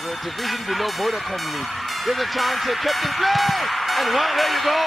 the division below Vodacom League. There's a chance here, Captain Play! And well, there you go.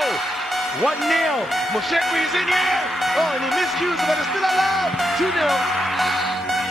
1 0. Moshekwi is in here. Oh, and he miscues, but it's still allowed. 2 0.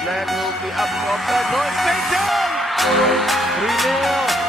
Flag will be up for offside. No, it stays down. 3 0.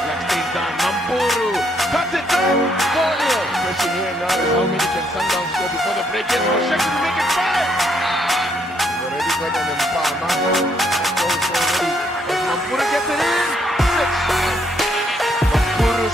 Flag stays down. Mampuru cuts it down. 4 0. Question here now is how many can Sundown score before the break? Yes, Moshekwi make it 5.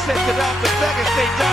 Sets it up. The flag has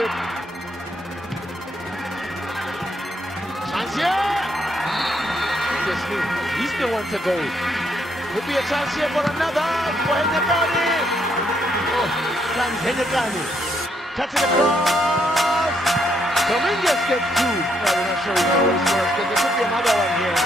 hat-trick. Chance here. Yes, me. He still wants a goal. Could be a chance here for another for Hennekani. Oh, comes Hennekani. Cuts it across. Dominguez gets two. We're not sure how he scores because there could be another one here.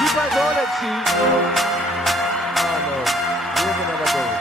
Keeper's all at sea. Oh no. Here's another goal.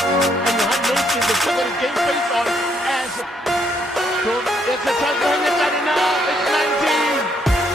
And Johan Mason, the his game face on as it's a chance for Hennekani now. It's 19.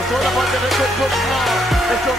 It's all about the record books now. As Dominguez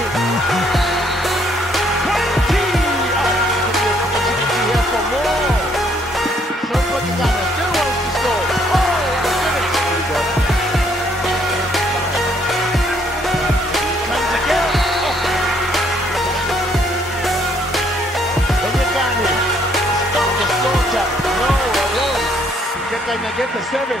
Kekana gets a seven.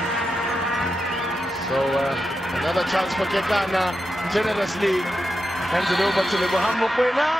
So uh, another chance for Kekana generously hands it over to Lebohang Mokwena.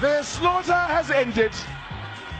The slaughter has ended.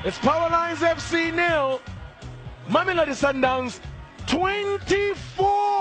It's Powerlines FC nil. Mamelodi Sundowns 24.